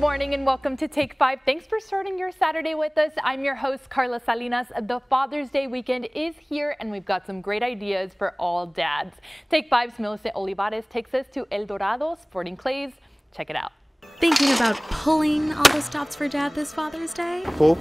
morning and welcome to Take 5. Thanks for starting your Saturday with us. I'm your host, Carla Salinas. The Father's Day weekend is here and we've got some great ideas for all dads. Take 5's Millicent Olivares takes us to El Dorado Sporting Clays. Check it out. Thinking about pulling all the stops for dad this Father's Day? Pull.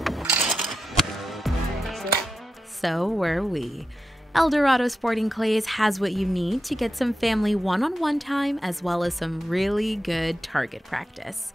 So were we. El Dorado Sporting Clays has what you need to get some family one on one time as well as some really good target practice.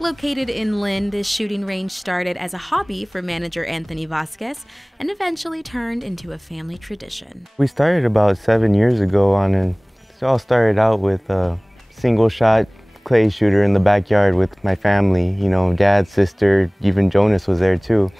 Located in Linn, this shooting range started as a hobby for manager Anthony Vasquez and eventually turned into a family tradition. We started about seven years ago on and it all started out with a single shot clay shooter in the backyard with my family. You know, dad, sister, even Jonas was there too.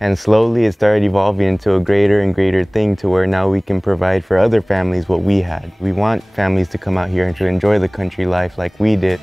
And slowly it started evolving into a greater and greater thing to where now we can provide for other families what we had. We want families to come out here and to enjoy the country life like we did.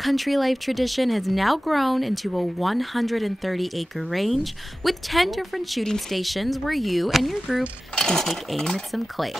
Country Life tradition has now grown into a 130 acre range with 10 different shooting stations where you and your group can take aim at some clay.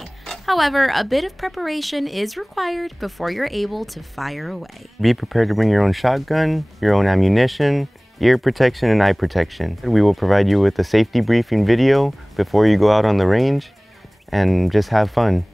However, a bit of preparation is required before you're able to fire away. Be prepared to bring your own shotgun, your own ammunition, ear protection, and eye protection. We will provide you with a safety briefing video before you go out on the range and just have fun.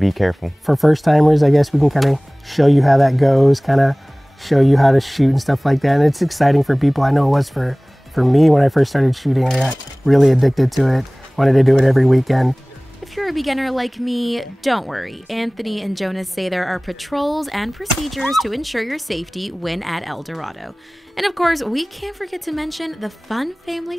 Be careful. For first timers, I guess we can kind of show you how that goes, kind of show you how to shoot and stuff like that. And it's exciting for people. I know it was for, for me when I first started shooting. I got really addicted to it, wanted to do it every weekend. If you're a beginner like me, don't worry. Anthony and Jonas say there are patrols and procedures to ensure your safety when at El Dorado. And of course, we can't forget to mention the fun family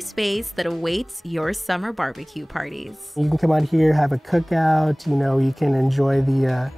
space that awaits your summer barbecue parties. You can come out here, have a cookout, you know, you can enjoy the uh,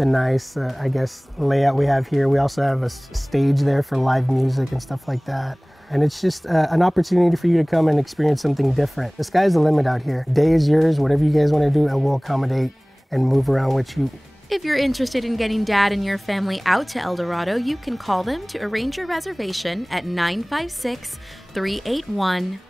the nice, uh, I guess, layout we have here. We also have a stage there for live music and stuff like that. And it's just uh, an opportunity for you to come and experience something different. The sky's the limit out here. Day is yours, whatever you guys want to do, and we'll accommodate and move around what you if you're interested in getting dad and your family out to El Dorado, you can call them to arrange your reservation at 956 381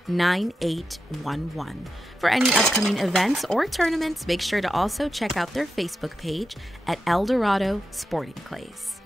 9811. For any upcoming events or tournaments, make sure to also check out their Facebook page at El Dorado Sporting Clays.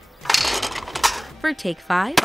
For Take 5,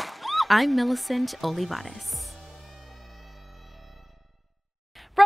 I'm Millicent Olivares.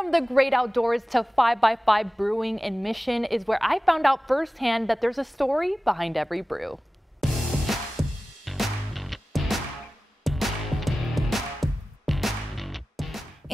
From the great outdoors to 5x5 Brewing and Mission is where I found out firsthand that there's a story behind every brew.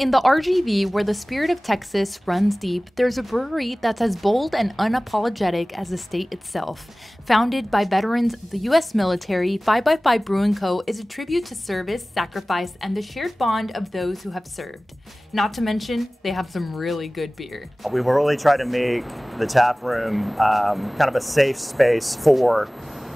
In the RGV, where the spirit of Texas runs deep, there's a brewery that's as bold and unapologetic as the state itself. Founded by veterans of the U.S. military, 5x5 Brewing Co. is a tribute to service, sacrifice, and the shared bond of those who have served. Not to mention, they have some really good beer. We really try to make the tap room um, kind of a safe space for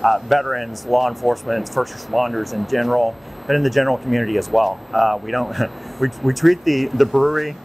uh, veterans, law enforcement, first responders in general but in the general community as well. Uh, we don't we, we treat the the brewery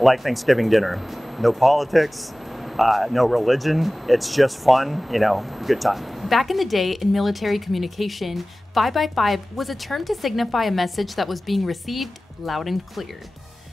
like Thanksgiving dinner. No politics, uh, no religion. It's just fun, you know, good time. Back in the day in military communication, 5x5 was a term to signify a message that was being received loud and clear.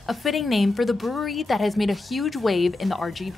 A fitting name for the brewery that has made a huge wave in the RGV.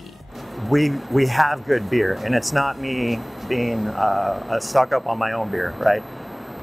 We we have good beer, and it's not me being uh, stuck up on my own beer, right?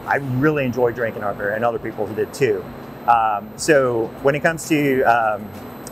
I really enjoy drinking our beer, and other people did too. Um, so when it comes to um,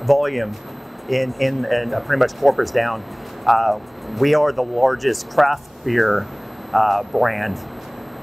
volume in, in, in pretty much Corpus down, uh, we are the largest craft beer uh, brand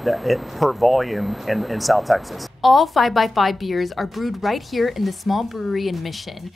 it, per volume in, in South Texas. All 5x5 beers are brewed right here in the small brewery in Mission.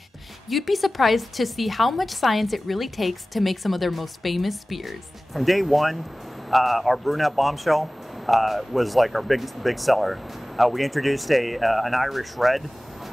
You'd be surprised to see how much science it really takes to make some of their most famous beers. From day one, uh, our brunette bombshell uh, was like our big big seller. Uh, we introduced a uh, an Irish red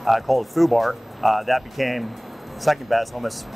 uh, called Fubar. Uh, that became second best, almost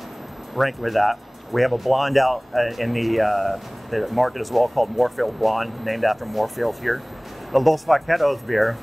ranked with that. We have a blonde out in the, the market as well called Moorfield Blonde, named after Moorfield here. The Los Vaqueros beer,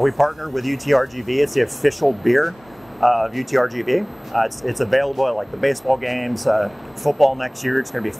we partnered with UTRGV. It's the official beer of UTRGV. It's, it's, available at like the baseball games, football next year. It's going to be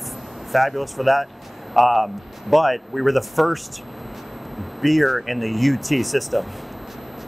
fabulous for that. Um, but we were the first beer in the UT system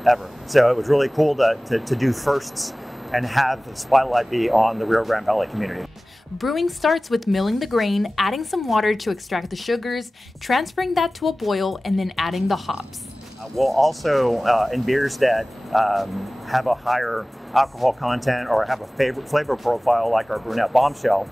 ever. So it was really cool to, to, to do firsts and have the spotlight be on the Rio Grande Valley community. Brewing starts with milling the grain, adding some water to extract the sugars, transferring that to a boil, and then adding the hops. Uh, we'll also, uh, in beers that um, have a higher alcohol content or have a favorite flavor profile like our brunette bombshell,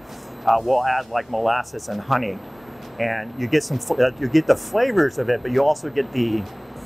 uh, we'll add like molasses and honey. And you get some, uh, you get the flavors of it, but you also get the,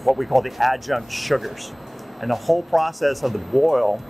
what we call the adjunct sugars. And the whole process of the boil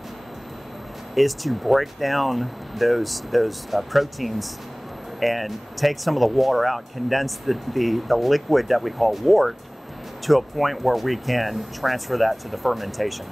is to break down those those uh, proteins and take some of the water out, condense the, the, the liquid that we call wort to a point where we can transfer that to the fermentation.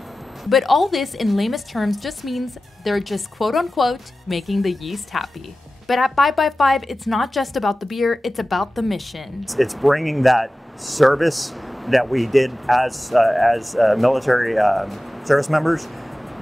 But all this in lamest terms just means they're just quote unquote making the yeast happy. But at 5 by 5 it's not just about the beer, it's about the mission. It's bringing that service that we did as, uh, as uh, military um, service members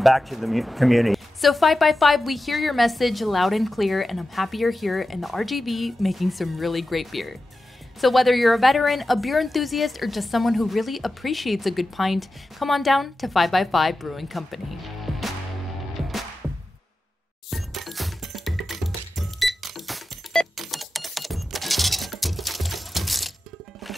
back to the community. So 5 by 5 we hear your message loud and clear, and I'm happy you're here in the RGV making some really great beer. So whether you're a veteran, a beer enthusiast, or just someone who really appreciates a good pint, come on down to 5x5 Brewing Company.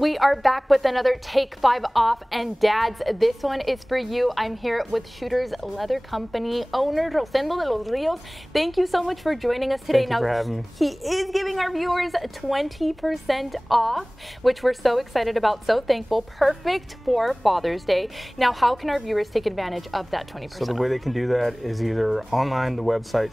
We are back with another Take Five Off and Dads. This one is for you. I'm here with Shooters Leather Company owner Rosendo de los Rios. Thank you so much for joining us today. Thank now, you for having me. he is giving our viewers 20% off, which we're so excited about, so thankful. Perfect for Father's Day. Now, how can our viewers take advantage of that 20%? So the way they can do that is either online, the website,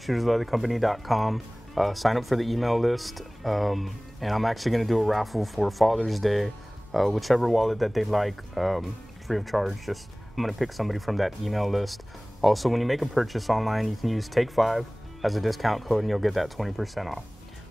shootersleathercompany.com, uh, sign up for the email list. Um, and I'm actually going to do a raffle for Father's Day, uh, whichever wallet that they like, um, free of charge. Just I'm going to pick somebody from that email list. Also, when you make a purchase online, you can use Take Five as a discount code, and you'll get that 20% off.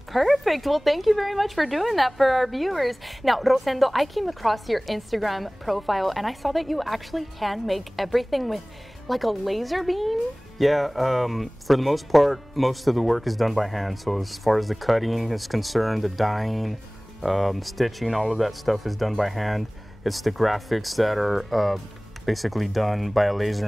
Perfect. Well, thank you very much for doing that for our viewers. Now, Rosendo, I came across your Instagram profile and I saw that you actually hand make everything with like a laser beam. Yeah, um, for the most part, most of the work is done by hand. So as far as the cutting is concerned, the dyeing, um, stitching, all of that stuff is done by hand. It's the graphics that are uh, basically done by a laser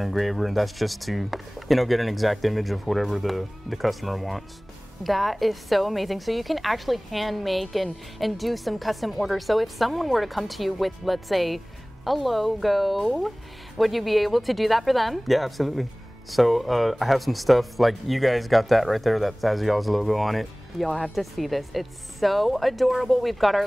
engraver, and that's just to, you know, get an exact image of whatever the, the customer wants. That is so amazing. So you can actually hand make and, and do some custom orders. So if someone were to come to you with, let's say, a logo, would you be able to do that for them? Yeah, absolutely. So uh, I have some stuff like you guys got that right there that has y'all's logo on it. Y'all have to see this. It's so adorable. We've got our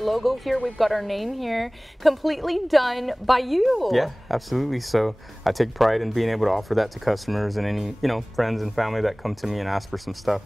logo here. We've got our name here. Completely done by you. Yeah, absolutely. So I take pride in being able to offer that to customers and any, you know, friends and family that come to me and ask for some stuff.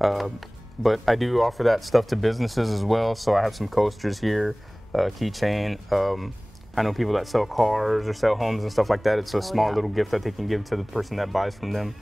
Uh, but I do offer that stuff to businesses as well. So I have some coasters here, uh, keychain. Um, I know people that sell cars or sell homes and stuff like that. It's a oh, small yeah. little gift that they can give to the person that buys from them.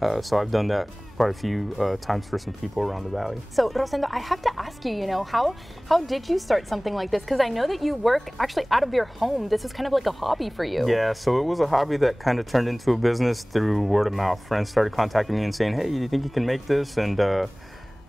Uh, so I've done that quite a few uh, times for some people around the valley. So Rosendo, I have to ask you, you know, how how did you start something like this? Because I know that you work actually out of your home. This was kind of like a hobby for you. Yeah, so it was a hobby that kind of turned into a business through word of mouth. Friends started contacting me and saying, hey, do you think you can make this? And uh,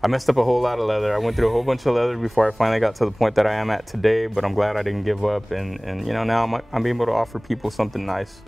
I messed up a whole lot of leather. I went through a whole bunch of leather before I finally got to the point that I am at today, but I'm glad I didn't give up. And, and you know, now I'm, I'm able to offer people something nice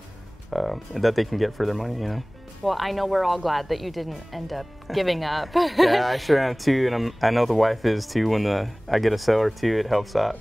uh, that they can get for their money, you know. Well, I know we're all glad that you didn't end up giving up. yeah, I sure am too, and I'm, I know the wife is too. When the, I get a sale or two, it helps out.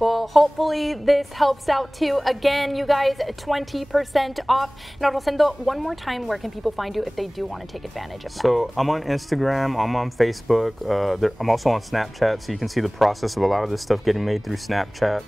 Well, hopefully this helps out too. Again, you guys, 20% off. Now, Rosendo, one more time, where can people find you if they do want to take advantage of that? So I'm on Instagram, I'm on Facebook, uh, I'm also on Snapchat, so you can see the process of a lot of this stuff getting made through Snapchat.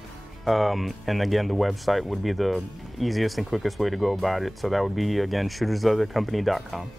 Um, and again, the website would be the easiest and quickest way to go about it. So that would be, again, shootersleathercompany.com.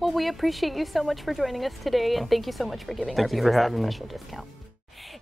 Well, we appreciate you so much for joining us today, and thank you so much for giving thank our viewers that special me. discount.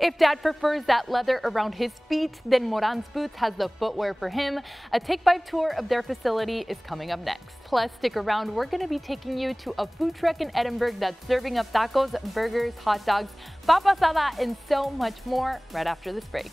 If dad prefers that leather around his feet, then Moran's Boots has the footwear for him. A Take 5 tour of their facility is coming up next. Plus, stick around, we're going to be taking you to a food truck in Edinburg that's serving up tacos, burgers, hot dogs, papasada, and so much more right after this break.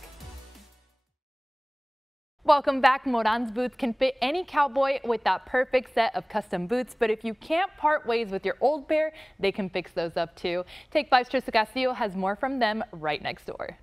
Welcome back. Moran's boots can fit any cowboy with that perfect set of custom boots, but if you can't part ways with your old pair, they can fix those up too. Take 5's Trista Castillo has more from them right next door.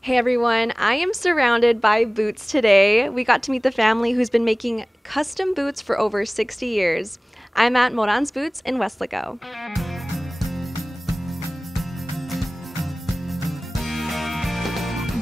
Hey everyone, I am surrounded by boots today. We got to meet the family who's been making custom boots for over 60 years. I'm at Moran's Boots in Weslaco.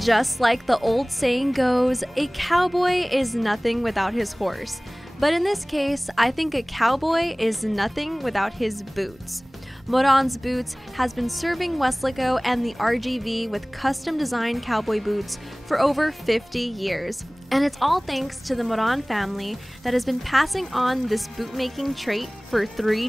Just like the old saying goes, a cowboy is nothing without his horse. But in this case, I think a cowboy is nothing without his boots. Moran's Boots has been serving Weslaco and the RGV with custom designed cowboy boots for over 50 years. And it's all thanks to the Moran family that has been passing on this bootmaking trait for three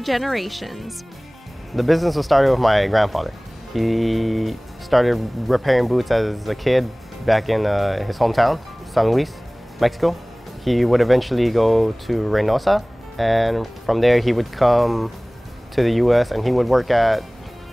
generations. The business was started with my grandfather. He started repairing boots as a kid back in uh, his hometown, San Luis, Mexico. He would eventually go to Reynosa, and from there he would come to the U.S. and he would work at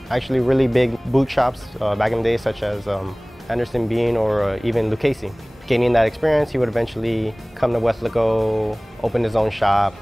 actually really big boot shops uh, back in the day, such as um, Anderson Bean or uh, even Lucchese. Gaining that experience, he would eventually come to Weslaco, open his own shop,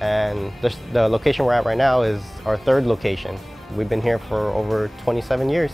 and the, the location we're at right now is our third location. We've been here for over 27 years.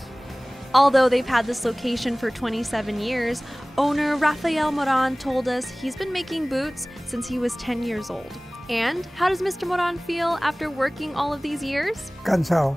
Although they've had this location for 27 years, owner Rafael Moran told us he's been making boots since he was 10 years old. And how does Mr. Moran feel after working all of these years? Cansado.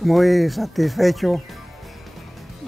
Muy satisfecho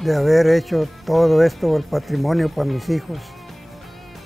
de haber hecho todo esto, el patrimonio para mis hijos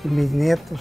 y mis nietos.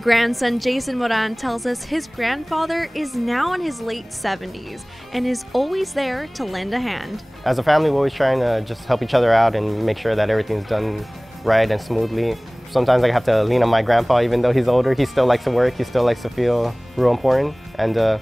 Grandson Jason Moran tells us his grandfather is now in his late 70s and is always there to lend a hand. As a family, we're always trying to just help each other out and make sure that everything's done right and smoothly. Sometimes I have to lean on my grandpa, even though he's older. He still likes to work. He still likes to feel real important. And uh,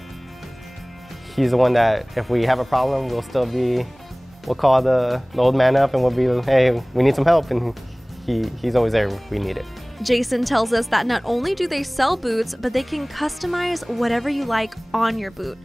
he's the one that, if we have a problem, we'll still be, we'll call the, the old man up and we'll be, hey, we need some help. And he, he's always there we need it. Jason tells us that not only do they sell boots, but they can customize whatever you like on your boot.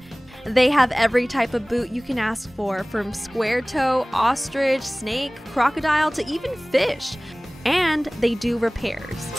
They have every type of boot you can ask for, from square toe, ostrich, snake, crocodile, to even fish. And they do repairs.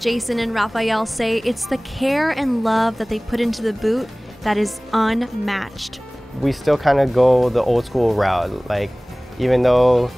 Jason and Rafael say it's the care and love that they put into the boot that is unmatched. We still kind of go the old school route. Like, even though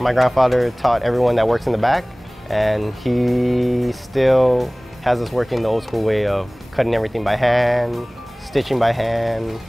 my grandfather taught everyone that works in the back, and he still has us working the old school way of cutting everything by hand, stitching by hand.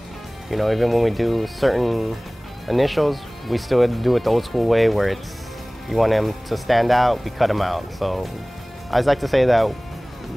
You know, even when we do certain initials, we still do it the old school way where it's, you want them to stand out, we cut them out. So I'd like to say that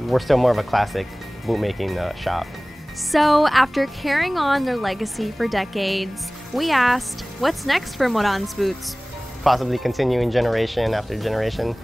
we're still more of a classic bootmaking uh, shop. So, after carrying on their legacy for decades, we asked, what's next for Moran's Boots? Possibly continuing generation after generation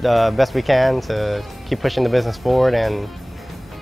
the best we can to keep pushing the business forward and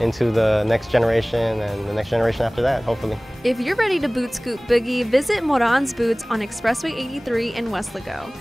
into the next generation and the next generation after that, hopefully. If you're ready to boot scoop boogie, visit Moran's Boots on Expressway 83 in Weslaco.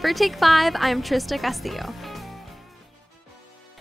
For Take 5, I'm Trista Castillo.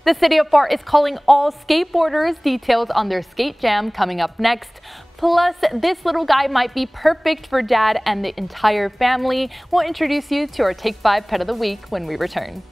The City of Pharr is calling all skateboarders. Details on their skate jam coming up next. Plus, this little guy might be perfect for dad and the entire family. We'll introduce you to our Take 5 Pet of the Week when we return.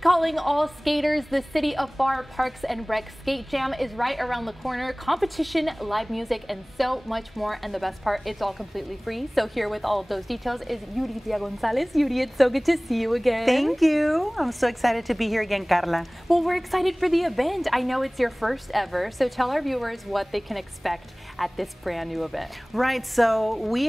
Calling all skaters, the City of Pharr Parks and Rec Skate Jam is right around the corner. Competition, live music, and so much more. And the best part, it's all completely free. So here with all of those details is Yuridia Gonzalez. Yuri, it's so good to see you again. Thank you. I'm so excited to be here again, Carla. Well, we're excited for the event. I know it's your first ever, so tell our viewers what they can expect at this brand new event. Right, so we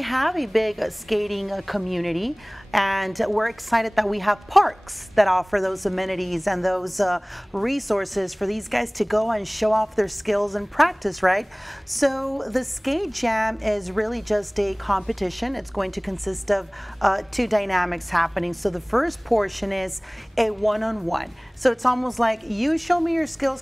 have a big skating community and we're excited that we have parks that offer those amenities and those uh, resources for these guys to go and show off their skills and practice, right? So the Skate Jam is really just a competition. It's going to consist of uh, two dynamics happening. So the first portion is a one-on-one. -on -one. So it's almost like you show me your skills,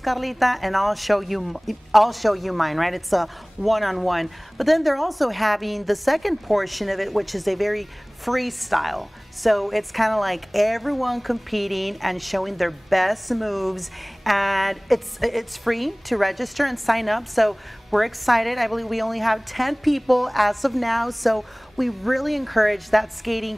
Carlita, and I'll show you I'll show you mine, right? It's a one-on-one. -on -one. But then they're also having the second portion of it, which is a very freestyle. So it's kind of like everyone competing and showing their best moves and it's it's free to register and sign up. So we're excited. I believe we only have 10 people as of now. So we really encourage that skating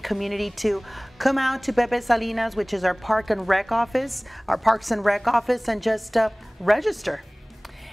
community to come out to Pepe Salinas, which is our park and rec office, our parks and rec office and just uh, register.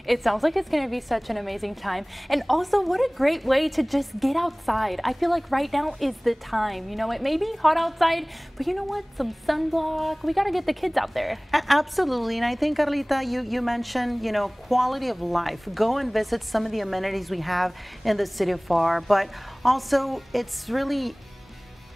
It sounds like it's going to be such an amazing time. And also, what a great way to just get outside. I feel like right now is the time. You know, it may be hot outside, but you know what? Some sunblock. We got to get the kids out there. Absolutely, and I think Carlita, you you mentioned you know quality of life. Go and visit some of the amenities we have in the city of Pharr, but also it's really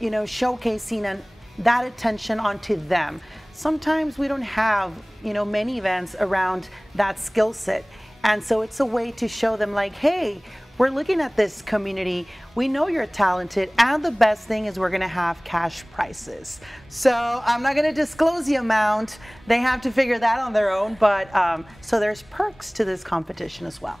you know showcasing and that attention onto them. Sometimes we don't have you know many events around that skill set, and so it's a way to show them like, hey. We're looking at this community. We know you're talented, and the best thing is we're going to have cash prizes. So I'm not going to disclose the amount. They have to figure that on their own. But um, so there's perks to this competition as well.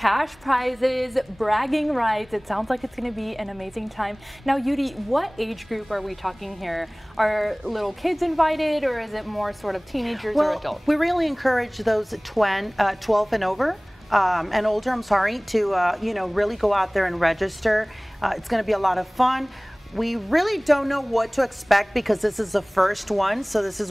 Cash prizes, bragging rights. It sounds like it's going to be an amazing time. Now, Yudi, what age group are we talking here? Are little kids invited, or is it more sort of teenagers or adults? We really encourage those twen, uh, 12 and over. Um, and older, I'm sorry, to uh, you know really go out there and register. Uh, it's going to be a lot of fun. We really don't know what to expect because this is the first one. So this is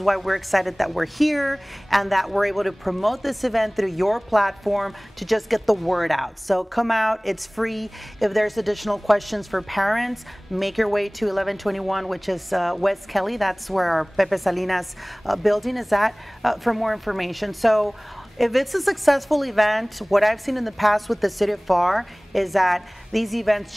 why we're excited that we're here and that we're able to promote this event through your platform to just get the word out. So come out, it's free. If there's additional questions for parents, make your way to 1121, which is uh, West Kelly. That's where our Pepe Salinas uh, building is at uh, for more information. So if it's a successful event, what I've seen in the past with the city of Pharr is that these events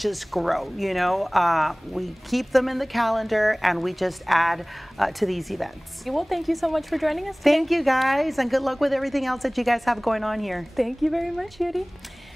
just grow. You know, uh, we keep them in the calendar and we just add uh, to these events. Well, thank you so much for joining us. Today. Thank you guys, and good luck with everything else that you guys have going on here. Thank you very much, Yudi.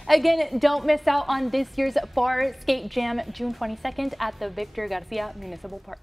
Again, don't miss out on this year's Pharr Skate Jam, June 22nd at the Victor Garcia Municipal Park.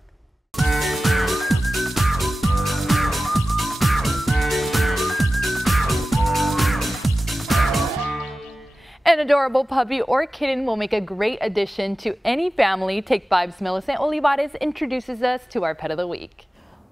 An adorable puppy or kitten will make a great addition to any family. Take Five's Millicent Olivares introduces us to our pet of the week.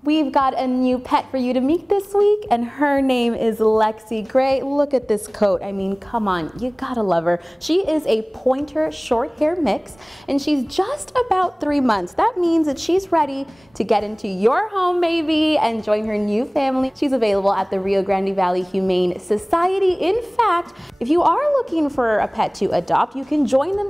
We've got a new pet for you to meet this week, and her name is Lexi Gray. Look at this coat. I mean, come on, you gotta love her. She is a pointer short hair mix, and she's just about three months. That means that she's ready to get into your home, maybe, and join her new family. She's available at the Rio Grande Valley Humane Society. In fact, if you are looking for a pet to adopt, you can join them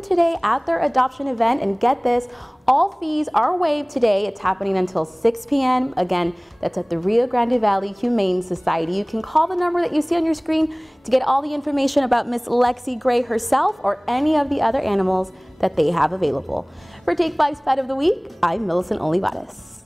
today at their adoption event, and get this, all fees are waived today. It's happening until 6 p.m. Again, that's at the Rio Grande Valley Humane Society. You can call the number that you see on your screen to get all the information about Miss Lexi Gray herself or any of the other animals that they have available. For Take Five's Pet of the Week, I'm Millicent Olivares.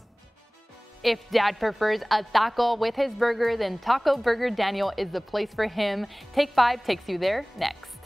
If dad prefers a taco with his burger, then Taco Burger Daniel is the place for him. Take Five takes you there next.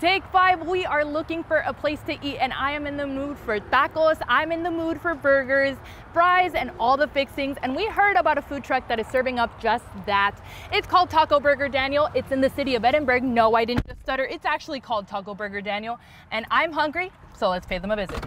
Take five, we are looking for a place to eat and I am in the mood for tacos, I'm in the mood for burgers, fries, and all the fixings. And we heard about a food truck that is serving up just that. It's called Taco Burger Daniel. It's in the city of Edinburg. No, I didn't just stutter. It's actually called Taco Burger Daniel. And I'm hungry, so let's pay them a visit.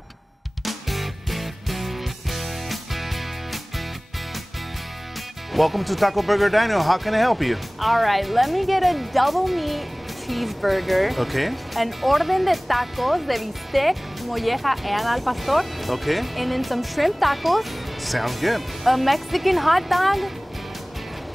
Welcome to Taco Burger Daniel. How can I help you? All right, let me get a double meat cheeseburger. Okay. An orden de tacos de bistec, molleja, and al pastor. Okay. And then some shrimp tacos, Sounds good. a Mexican hot dog,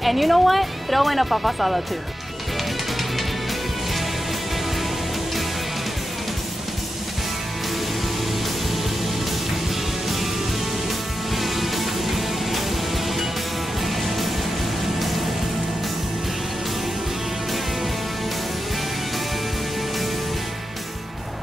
and you know what? Throw in a papa salad too.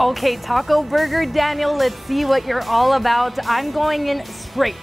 Okay, Taco Burger Daniel, let's see what you're all about. I'm going in straight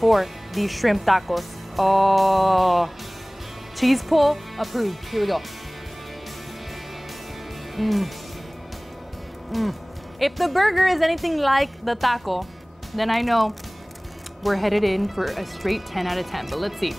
for the shrimp tacos. Oh, cheese pull approved. Here we go. Mm. Mm. If the burger is anything like the taco, then I know we're headed in for a straight 10 out of 10. But let's see.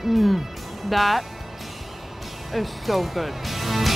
Mmm, that is so good.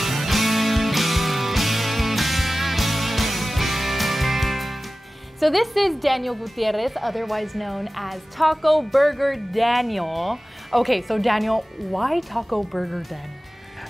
So this is Daniel Gutierrez, otherwise known as Taco Burger Daniel. Okay, so Daniel, why Taco Burger Daniel?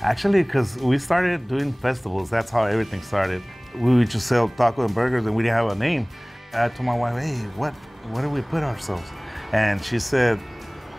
Actually, because we started doing festivals. That's how everything started. We would just sell taco and burgers, and we didn't have a name. I told my wife, "Hey, what, what do we put ourselves?" And she said,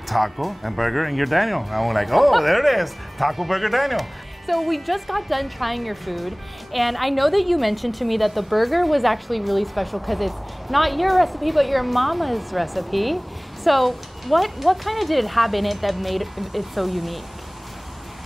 taco and burger, and you're Daniel. And we're like, oh, there it is, taco burger Daniel. So we just got done trying your food, and I know that you mentioned to me that the burger was actually really special because it's not your recipe, but your mama's recipe. So what what kind of did it have in it that made it, so unique?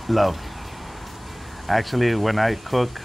Love. Actually, when I cook,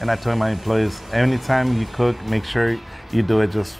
and I tell my employees, anytime you cook, make sure you do it just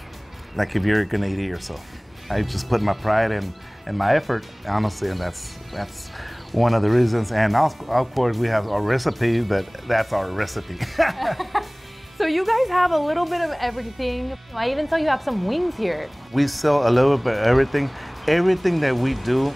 like if you're gonna eat it yourself. I just put my pride and, and my effort, honestly, and that's that's one of the reasons. And of course, we have our recipe, but that's our recipe. so you guys have a little bit of everything. I even saw you have some wings here. We sell a little bit of everything. Everything that we do,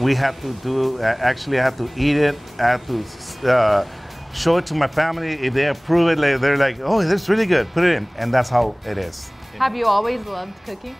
we have to do, actually I have to eat it, I have to uh, show it to my family. If they approve it, they're like, oh, this is really good, put it in. And that's how it is. Have you always loved cooking?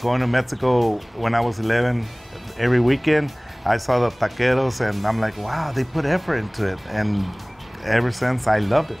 Going to Mexico when I was 11, every weekend, I saw the taqueros and I'm like, wow, they put effort into it. And ever since, I loved it.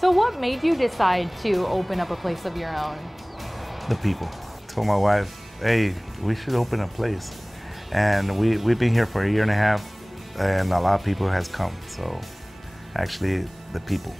So what made you decide to open up a place of your own? The people. I told my wife, hey, we should open a place. And we, we've been here for a year and a half and a lot of people has come. So actually the people.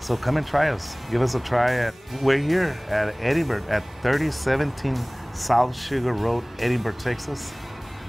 So come and try us. Give us a try. At, we're here at Edinburg at 3017 South Sugar Road, Edinburg, Texas.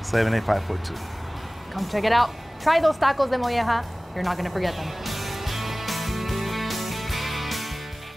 78542. Come check it out. Try those tacos de molleja. You're not going to forget them.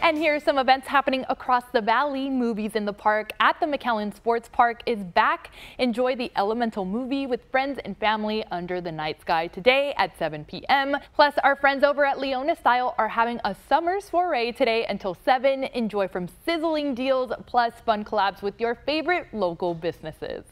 And here are some events happening across the valley. Movies in the Park at the McAllen Sports Park is back. Enjoy the Elemental movie with friends and family under the night sky today at 7 p.m. Plus, our friends over at Leona Style are having a summer soiree today until 7. Enjoy from sizzling deals plus fun collabs with your favorite local businesses.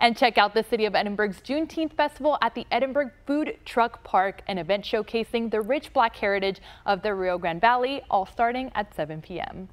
And check out the City of Edinburg's Juneteenth Festival at the Edinburg Food Truck Park, an event showcasing the rich black heritage of the Rio Grande Valley, all starting at 7 p.m.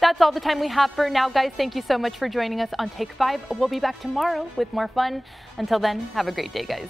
That's all the time we have for now, guys. Thank you so much for joining us on Take 5. We'll be back tomorrow with more fun. Until then, have a great day, guys.